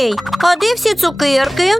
Гей, а де всі цукерки?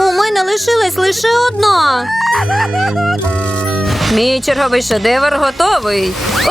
У мене лишилась лише одна. Мій черговий шедевр готовий. О!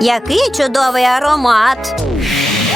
Який чудовий аромат.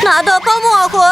На допомогу.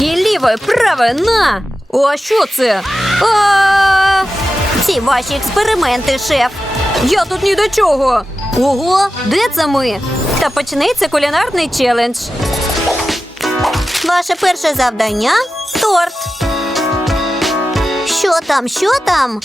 І ліве, праве, на! О, що це? А! Ці ваші експерименти, шеф. Я тут ні до чого. Ого, де це ми? Та почнеться кулінарний челендж. Ваше перше завдання торт. Що там, що там?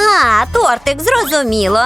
А, тортик, зрозуміло.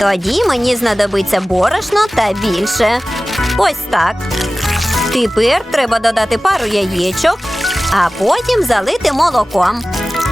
Тоді мені знадобиться борошно та більше. Ось так. Тепер треба додати пару яєчок, а потім залити молоком.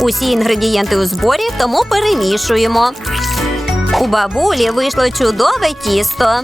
Усі інгредієнти у зборі, тому перемішуємо. У бабулі вийшло чудове тісто.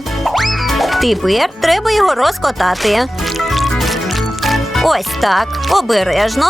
Тепер треба його розкотати. Ось так, обережно.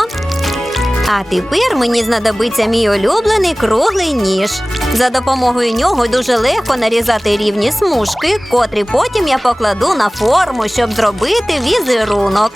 А тепер мені знадобиться мій улюблений круглий ніж. За допомогою нього дуже легко нарізати рівні смужки, котрі потім я покладу на форму, щоб зробити візерунок.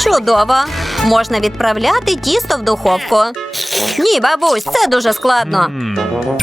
Чудово! Можна відправляти тісто в духовку. Ні, бабусь, це дуже складно.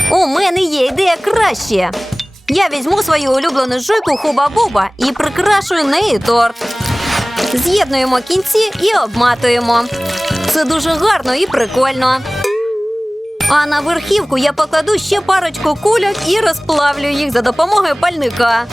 У мене є ідея краще. Я візьму свою улюблену жуйку хуба-буба і прикрашую нею торт. З'єднуємо кінці і обматуємо. Це дуже гарно і прикольно. А на верхівку я покладу ще парочку кульок і розплавлю їх за допомогою пальника.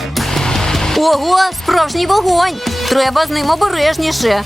Ого, справжній вогонь! Треба з ним обережніше.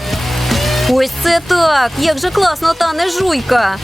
Ось це так! Як же класно тане жуйка!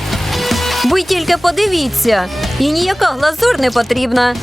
Ви тільки подивіться, і ніяка глазур не потрібна.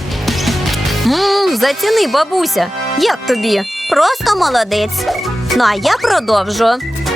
Мм, заціни, бабуся. Як тобі? Просто молодець. Ну а я продовжу.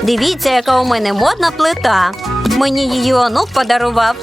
Дивіться, яка у мене модна плита. Мені її онук подарував.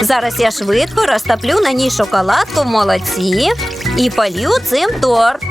Зараз я швидко розтоплю на ній шоколадку в молоці і полью цим торт.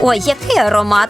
Ой, який аромат.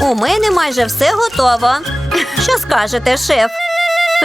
У мене майже все готово. Що скажете, шеф?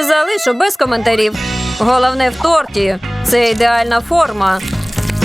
Залишу без коментарів. Головне в торті це ідеальна форма.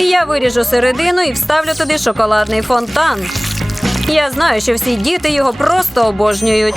Я виріжу середину і вставлю туди шоколадний фонтан. Я знаю, що всі діти його просто обожнюють.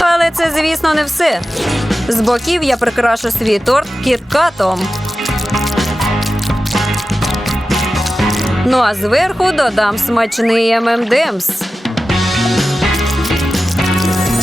Але це, звісно, не все. З боків я прикрашу свій торт кіткатом. Ну а зверху додам смачний ММДМС.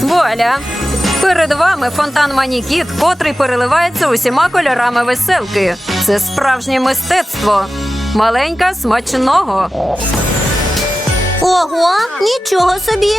Вуаля! Перед вами фонтан Манікіт, котрий переливається усіма кольорами веселки. Це справжнє мистецтво. Маленька смачного. Ого, нічого собі.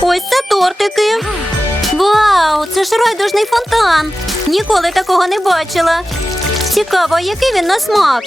Ось це тортики. Вау, це ж райдужний фонтан. Ніколи такого не бачила. Цікаво, який він на смак.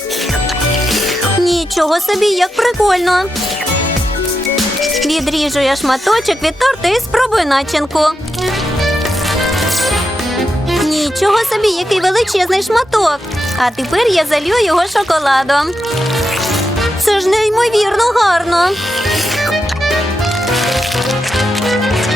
Нічого собі, як прикольно. Відріжу я шматочок від торти і спробую начинку. Нічого собі, який величезний шматок. А тепер я залью його шоколадом. Це ж неймовірно гарно.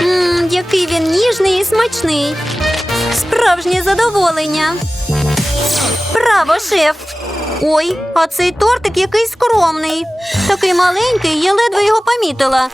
Мм, який він ніжний і смачний. Справжнє задоволення. Браво, шеф! Ой, а цей тортик який скромний. Такий маленький, я ледве його помітила.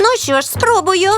Ну що ж, спробую.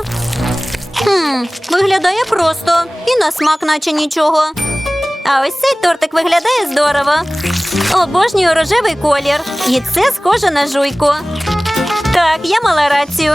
Хм, виглядає просто і на смак, наче нічого. А ось цей тортик виглядає здорово. Обожнюю рожевий колір. І це схоже на жуйку. Так, я мала рацію.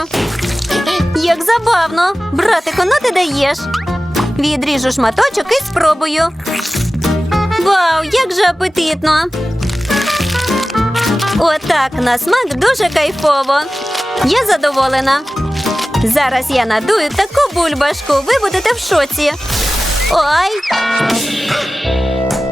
Як забавно. Братику, ну ти даєш. Відріжу шматочок і спробую. Вау, як же апетитно. Отак, на смак дуже кайфово. Я задоволена. Зараз я надую таку бульбашку. Ви будете в шоці. Ой.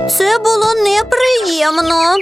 Це було неприємно.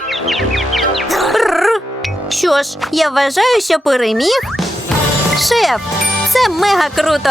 Що ж, я вважаю, що переміг. Шеф, це мега круто.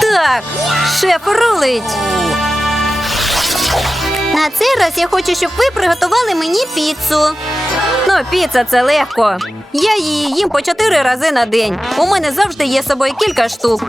Так, шеф рулить. На цей раз я хочу, щоб ви приготували мені піцу. Ну, піца це легко. Я її їм по чотири рази на день. У мене завжди є з собою кілька штук.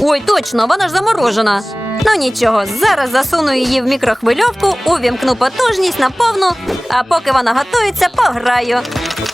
Ой, точно, вона ж заморожена. Ну нічого, зараз засуну її в мікрохвильовку, увімкну потужність на повну, а поки вона готується, пограю.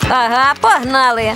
Ага, погнали.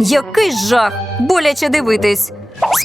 Який жах! Боляче дивитись.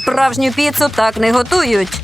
Справжню піцу так не готують.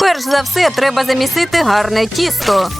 Перш за все, треба замісити гарне тісто.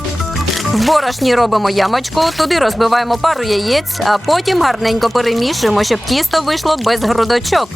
В борошні робимо ямочку, туди розбиваємо пару яєць, а потім гарненько перемішуємо, щоб тісто вийшло без грудочок.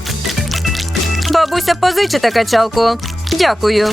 Бабуся, позичите качалку. Дякую.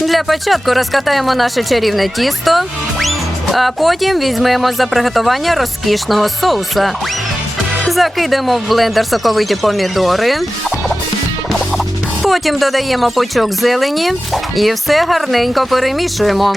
Для початку розкатаємо наше чарівне тісто, а потім візьмемо за приготування розкішного соуса. Закидаємо в блендер соковиті помідори. Потім додаємо пучок зелені і все гарненько перемішуємо.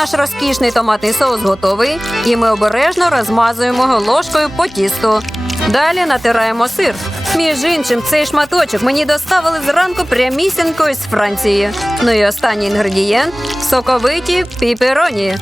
Наш розкішний томатний соус готовий, і ми обережно розмазуємо його ложкою по тісту. Далі натираємо сир. Між іншим, цей шматочок мені доставили зранку прямісінько із Франції. Ну і останній інгредієнт соковиті піпероні.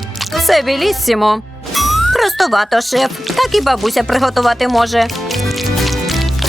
Це біліссімо. Простовато, шеф. Так і бабуся приготувати може.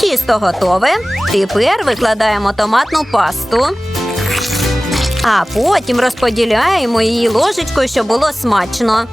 Тісто готове. Тепер викладаємо томатну пасту. А потім розподіляємо її ложечкою, щоб було смачно.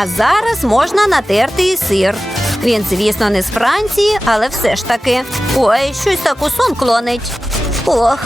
А зараз можна натерти і сир. Він, звісно, не з Франції, але все ж таки. Ой, щось так у сон клонить. Ох.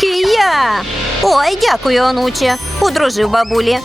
Кія! Ой, дякую, онуче. Удружив бабулі.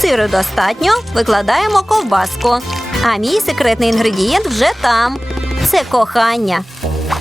Сиру достатньо, викладаємо ковбаску. А мій секретний інгредієнт вже там. Це кохання.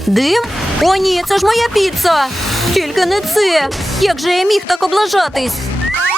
Дим? О, ні, це ж моя піца. Тільки не це. Як же я міг так облажатись?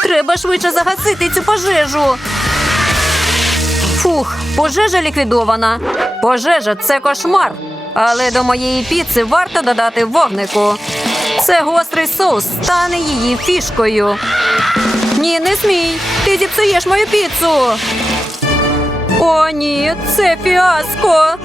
Треба швидше загасити цю пожежу. Фух, пожежа ліквідована. Пожежа це кошмар. Але до моєї піци варто додати вогнику. Це гострий соус стане її фішкою. Ні, не смій. Ти зіпсуєш мою піцу. О, ні, це фіаско.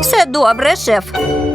Все добре, шеф.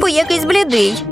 Ви якийсь блідий.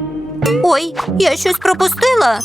Ой, я щось пропустила.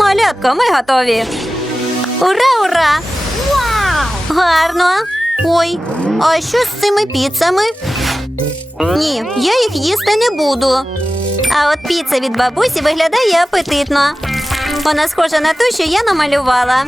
Малятка, ми готові. Ура, ура! Вау! Гарно. Ой, а що з цими піцами? Ні, я їх їсти не буду. А от піца від бабусі виглядає апетитно. Вона схожа на ту, що я намалювала.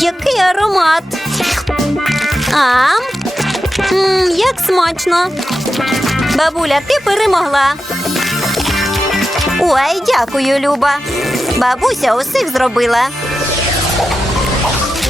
Який аромат. А, м, як смачно. Бабуля, ти перемогла. Ой, дякую, Люба. Бабуся усіх зробила.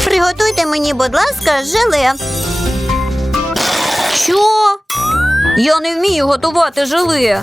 Приготуйте мені, будь ласка, желе. Що? Я не вмію готувати желе.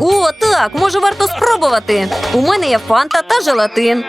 О, так, може варто спробувати. У мене є фанта та желатин.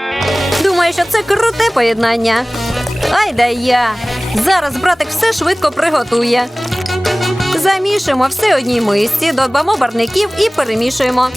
Думаю, що це круте поєднання. Ай да я. Зараз братик все швидко приготує. Замішуємо все одній мисці, додамо барників і перемішуємо.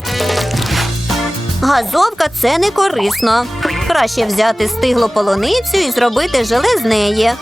Газовка це не корисно. Краще взяти стиглу полуницю і зробити желе з неї.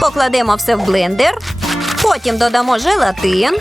Покладемо все в блендер, потім додамо желатин,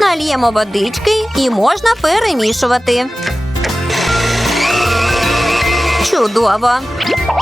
нальємо водички і можна перемішувати. Чудово!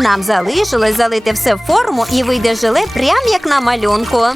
Нам залишилось залити все в форму і вийде желе прям як на малюнку.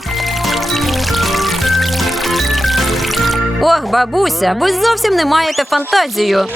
Ох, бабуся, ви зовсім не маєте фантазію.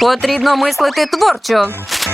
Потрібно мислити творчо.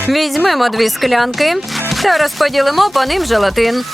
Візьмемо дві склянки та розподілимо по ним желатин.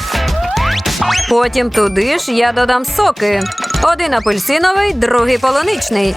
Потім туди ж я додам соки. Один апельсиновий, другий полуничний.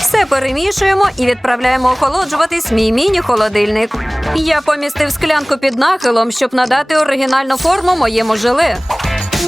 Все перемішуємо і відправляємо охолоджуватись мій міні-холодильник. Я помістив склянку під нахилом, щоб надати оригінальну форму моєму желе.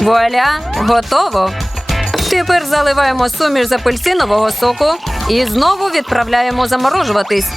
Вуаля, готово. Тепер заливаємо суміш з апельсинового соку і знову відправляємо заморожуватись.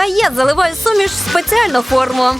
А я заливаю суміш в спеціальну форму.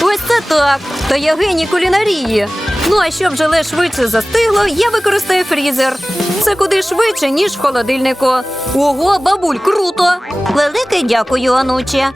Ось це так. Та я геній кулінарії. Ну а щоб желе швидше застигло, я використаю фрізер. Це куди швидше, ніж в холодильнику. Ого, бабуль, круто! Велике дякую, онуче.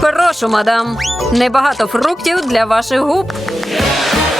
Прошу, мадам. Небагато фруктів для ваших губ.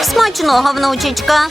Смачного, внучечка.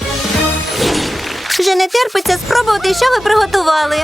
Вже не терпиться спробувати, що ви приготували.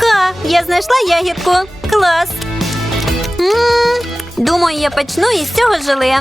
Ха, я знайшла ягідку. Клас. м думаю, я почну із цього желе.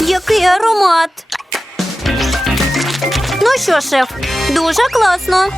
Який аромат. Ну що, шеф, дуже класно.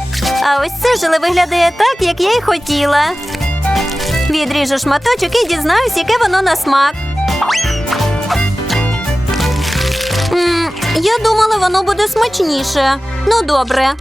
А ось це желе виглядає так, як я й хотіла. Відріжу шматочок і дізнаюсь, яке воно на смак. Я думала, воно буде смачніше. Ну, добре.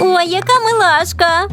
Ой, яка милашка.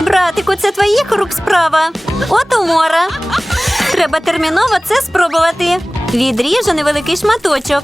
Братику, це твоїх рук справа. От умора. Треба терміново це спробувати. Відріжу невеликий шматочок.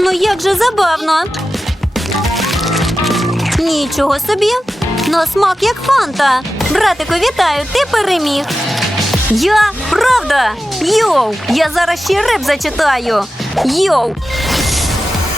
Ну як же забавно. Нічого собі. На смак як фанта. Братику, вітаю, ти переміг. Я? Йоу! Я зараз ще реп зачитаю. Йоу!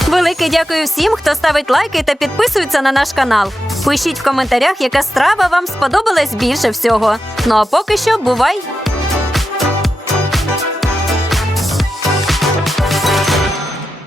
Велике дякую всім, хто ставить лайки та підписується на наш канал. Пишіть в коментарях, яка страва вам сподобалась більше всього. Ну а поки що, бувай!